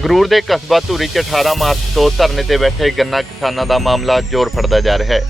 ਸੰਗਰੂਰ ਦੇ ਕਸਬਾ ਧੂਰੀ 'ਚ 18 ਮਾਰਚ ਤੋਂ ਧਰਨੇ ਤੇ ਬੈਠੇ ਗੰਨਾ ਕਿਸਾਨਾਂ ਦਾ ਮਾਮਲਾ ਜ਼ੋਰ ਫੜਦਾ ਜਾ ਰਿਹਾ ਹੈ।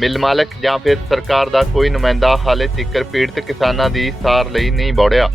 ਮਿਲ ਮਾਲਕ ਜਾਂ ਫਿਰ ਸਰਕਾਰ ਦਾ ਕੋਈ ਨੁਮਾਇੰਦਾ ਹਾਲੇ ਤੀਕਰ ਪੀੜਤ ਕਿਸਾਨਾਂ ਦੀ ਸਾਰ ਲਈ ਨਹੀਂ ਬੋੜਿਆ।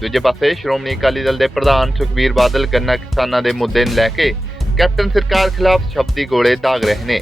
ਦੂਜੇ ਪਾਸੇ ਸ਼੍ਰੋਮਣੀ ਅਕਾਲੀ ਦਲ ਦੇ ਪ੍ਰਧਾਨ ਸੁਖਬੀਰ ਬਾਦਲ ਗੰਨਾ ਕਿਸਾਨਾਂ ਦੇ ਮੁੱਦੇ ਨੂੰ ਲੈ ਕੇ ਕੈਪਟਨ ਸਰਕਾਰ ਖਿਲਾਫ ਸ਼ਬਦੀ ਗੋਲੇ ਦਾਗ ਰਹੇ ਨੇ।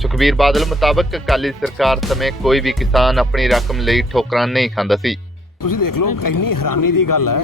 ਸੁਖਬੀਰ ਬਾਦਲ ਮੁਤਾਬਕ ਅਕਾਲੀ ਸਰਕਾਰ ਸਮੇਂ ਕੋਈ ਵੀ ਕਿਸਾਨ ਆਪਣੀ ਰਕਮ ਲਈ ਠੋਕਰਾਂ ਨਹੀਂ ਖਾਂਦਾ ਸੀ। ਤੁਸੀਂ ਦੇਖ ਲਓ, ਇੰਨੀ ਹੈਰਾਨੀ ਦੀ ਗੱਲ ਹੈ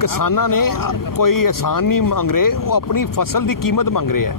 ਕਿਸਾਨਾਂ ਨੇ ਕੋਈ ਆਸਾਨ ਨਹੀਂ ਮੰਗ ਰਹੇ, ਉਹ ਆਪਣੀ ਫਸਲ ਦੀ ਕੀਮਤ ਮੰਗ ਰਹੇ ਹੈ।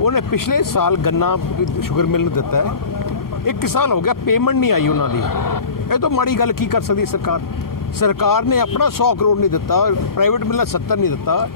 ਉਹਨੇ ਪਿਛਲੇ ਸਾਲ ਗੰਨਾ ਸ਼ੂਗਰ ਮਿਲ ਨੂੰ ਦਿੱਤਾ ਹੈ। ਇੱਕ ਸਾਲ ਹੋ ਗਿਆ ਪੇਮੈਂਟ ਨਹੀਂ ਆਈ ਉਹਨਾਂ ਦੀ। ਇਹ ਤੋਂ ਮਾੜੀ ਗੱਲ ਕੀ ਕਰ ਸਕਦੀ ਸਰਕਾਰ? ਸਰਕਾਰ ਨੇ ਆਪਣਾ 100 ਕਰੋੜ ਨਹੀਂ ਦਿੱਤਾ ਪ੍ਰਾਈਵੇਟ ਮਿਲ 70 ਨਹੀਂ ਦਿੱਤਾ।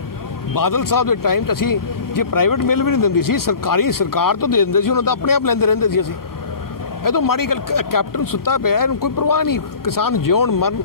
ਬਾਦਲ ਸਾਹਿਬ ਦੇ ਟਾਈਮ 'ਚ ਅਸੀਂ ਜੇ ਪ੍ਰਾਈਵੇਟ ਮਿਲ ਵੀ ਨਹੀਂ ਦਿੰਦੀ ਸੀ, ਸਰਕਾਰੀ ਸਰਕਾਰ ਤੋਂ ਦੇ ਦਿੰਦੇ ਸੀ, ਉਹਨਾਂ ਦਾ ਆਪਣੇ ਆਪ ਲੈਂਦੇ ਰਹਿੰਦੇ ਸੀ ਅਸੀਂ। ਇਹ ਤੋਂ ਮਾੜੀ ਗੱਲ ਕੈਪਟਨ ਸੁੱਤਾ ਪਿਆ, ਇਹਨੂੰ ਕੋਈ ਪਰਵਾਹ ਨਹੀਂ। ਕਿਸਾਨ ਜਿਉਣ, ਮਰਨ।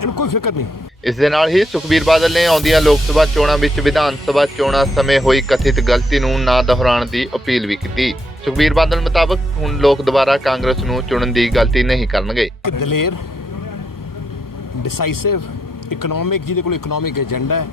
ਇਹਨੂੰ ਕੋਈ ਫਿਕਰ ਨਹੀਂ। ਇਸ ਦੇ ਨਾਲ ਹੀ ਸੁਖਬੀਰ ਬਾਦਲ ਨੇ ਆਉਂਦੀਆਂ ਲੋਕ ਸਭਾ ਚੋਣਾਂ ਵਿੱਚ ਵਿਧਾਨ ਸਭਾ ਚੋਣਾਂ ਸਮੇਂ ਹੋਈ ਕਥਿਤ ਗਲਤੀ ਨੂੰ ਨਾ ਦੁਹਰਾਉਣ ਦੀ ਅਪੀਲ ਵੀ ਕੀਤੀ। ਸੁਖਬੀਰ ਬਾਦਲ ਮੁਤਾਬਕ ਹੁਣ ਲੋਕ ਦੁਬਾਰਾ ਕਾਂਗਰਸ ਨੂੰ ਚੁਣਨ ਦੀ ਗਲਤੀ ਨਹੀਂ ਕਰਨਗੇ। ਇੱਕ ਦਲੇਰ ਡਿਸਾਈਸਿਵ ਇਕਨੋਮਿਕ ਜਿਹਦੇ ਕੋਲ ਇਕਨੋਮਿਕ ਏਜੰਡਾ ਹੈ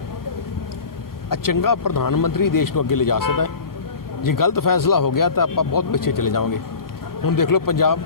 ਆ ਚੰਗਾ ਪ੍ਰਧਾਨ ਮੰਤਰੀ ਦੇਸ਼ ਨੂੰ ਅੱਗੇ ਲੈ ਜਾ ਸਕਦਾ ਹੈ। ਜੇ ਗਲਤ ਫੈਸਲਾ ਹੋ ਗਿਆ ਤਾਂ ਆਪਾਂ ਬਹੁਤ ਪਿੱਛੇ ਚਲੇ ਜਾਵਾਂਗੇ। ਹੁਣ ਦੇਖ ਲਓ ਪੰਜਾਬ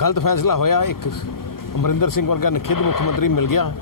ਗਲਤ ਫੈਸਲਾ ਹੋਇਆ ਇੱਕ ਅਮਰਿੰਦਰ ਸਿੰਘ ਵਰਗਾ ਨਖਿੱਧ ਮੁੱਖ ਮੰਤਰੀ ਮਿਲ ਗਿਆ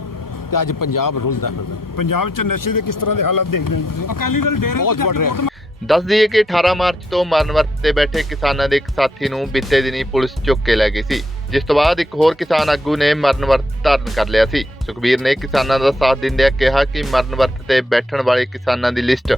ਤੇ ਅੱਜ ਪੰਜਾਬ ਰੁਲਦਾ ਫਿਰਦਾ। ਪੰਜਾਬ 'ਚ ਨਸ਼ੇ ਦੇ ਕਿਸ ਤਰ੍ਹਾਂ ਦੇ ਹਾਲਾਤ ਦੇਖਦੇ ਹੋ ਤੁਸੀਂ? ਅਕਾਲੀ ਦਲ ਡੇਰੇ ਬਹੁਤ ਵੱਧ ਰਿਹਾ। ਦੱਸ ਦਈਏ ਕਿ 18 ਮਾਰਚ ਤੋਂ ਮਰਨ ਵਰਤ ਤੇ ਬੈਠੇ ਕਿਸਾਨਾਂ ਦੇ ਇੱਕ ਸਾਥੀ ਨੂੰ ਬੀਤੇ ਦਿਨੀ ਪੁਲਿਸ ਚੁੱਕ ਕੇ ਲੈ ਗਈ ਸੀ। ਜਿਸ ਤੋਂ ਬਾਅਦ ਇੱਕ ਹੋਰ ਕਿਸਾਨ ਆਗੂ ਨੇ ਮਰਨ ਵਰਤ ਧਾਰਨ ਕਰ ਲਿਆ ਸੀ। ਸੁਖਬੀਰ ਨੇ ਕਿਸਾਨਾਂ ਦਾ ਸਾਥ ਦਿੰਦਿਆਂ ਕਿਹਾ ਕਿ ਮਰਨ ਵਰਤ ਤੇ ਬੈਠਣ ਵਾਲੇ ਕਿਸਾਨਾਂ ਦੀ ਲਿਸਟ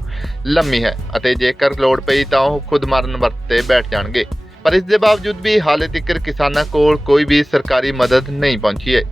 ਲੰਮੀ ਹੈ ਅਤੇ ਜੇਕਰ ਲੋੜ ਪਈ ਤਾਂ ਉਹ ਖੁਦ ਮਰਨ ਵਰਤ ਤੇ ਬੈਠ ਜਾਣਗੇ। ਪਰ ਇਸ ਦੇ ਬਾਵਜੂਦ ਵੀ ਹਾਲੇ ਤੱਕ ਕਿਸਾਨਾਂ ਕੋਲ ਕੋਈ ਵੀ ਸਰਕਾਰੀ ਮਦਦ ਨਹੀਂ ਪਹੁੰਚੀ ਹੈ।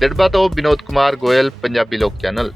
ਡਿੜਬਾ ਤੋਂ ਵਿਨੋਦ ਕੁਮਾਰ ਗੋਇਲ, ਪੰਜਾਬੀ ਲੋਕ ਚੈਨਲ।